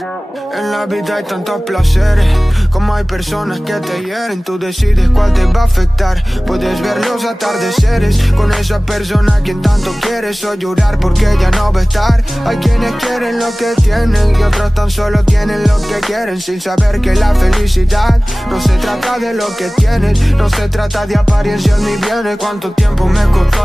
En la vida hay tantos placeres, como hay personas que te hieren, tú decides cuál te va a afectar. Puedes ver los atardeceres con esa persona a quien tanto quieres o llorar porque ya no va a estar. Hay quienes quieren lo que tienen y otros tan solo tienen lo que quieren sin saber que la felicidad no se trata de lo que tienes, no se trata de apariencias ni bienes. Cuánto tiempo me costó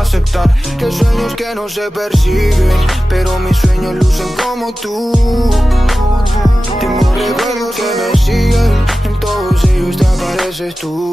aceptar que sueños que no se persiguen, pero mis sueños lucen como tú. En todos ellos te apareces tú.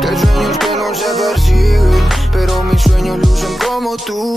Que sueños que no se persiguen, pero mis sueños lucen como tú.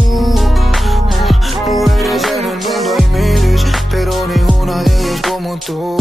Mujeres en el mundo hay miles, pero ninguna de ellas como tú.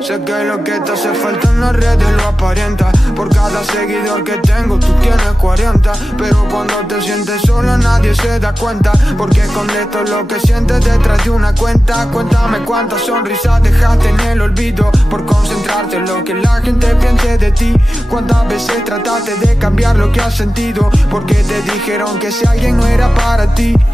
Sé que lo que te hace falta en las redes lo aparenta. Por cada seguidor que tengo tú tienes 40 Pero cuando te sientes sola nadie se da cuenta. Porque escondes todo lo que sientes detrás de una cuenta. Cuéntame cuántas sonrisas dejaste en el olvido. Por concentrarte en lo que la gente piense de ti. Cuántas veces trataste de cambiar lo que has sentido Porque te dijeron que si alguien no era para ti.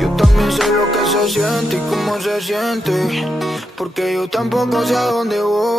Yo también sé lo que se siente y cómo se siente. Porque yo tampoco sé a dónde voy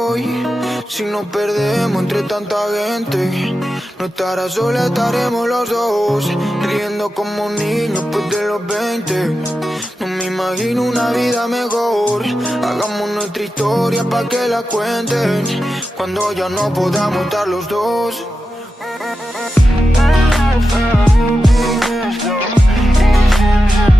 si nos perdemos entre tanta gente No estará sola, estaremos los dos. Riendo como niños pues de los 20 No me imagino una vida mejor. Hagamos nuestra historia pa' que la cuenten. Cuando ya no podamos estar los dos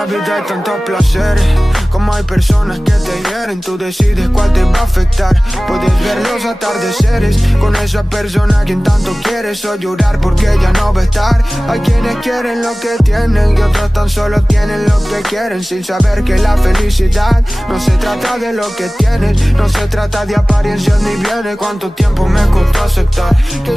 la vida hay tantos placeres Como hay personas que te hieren Tú decides cuál te va a afectar. Puedes ver los atardeceres Con esa persona quien tanto quieres O llorar porque ya no va a estar. Hay quienes quieren lo que tienen Y otros tan solo tienen lo que quieren Sin saber que la felicidad No se trata de lo que tienes No se trata de apariencias ni bienes. Cuánto tiempo me costó aceptar Que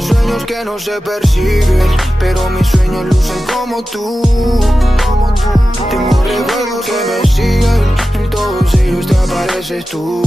sueños que no se persiguen Pero mis sueños lucen como tú tengo recuerdos que me siguen, en todos ellos te apareces tú.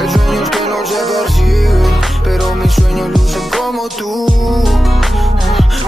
Hay sueños que no se persiguen, pero mis sueños lucen como tú.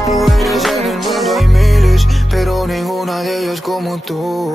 Mujeres en el mundo hay miles, pero ninguna de ellas como tú.